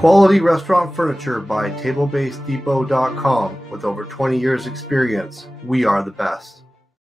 Quality restaurant furniture by TableBaseDepot.com. With over 20 years' experience, we are the best.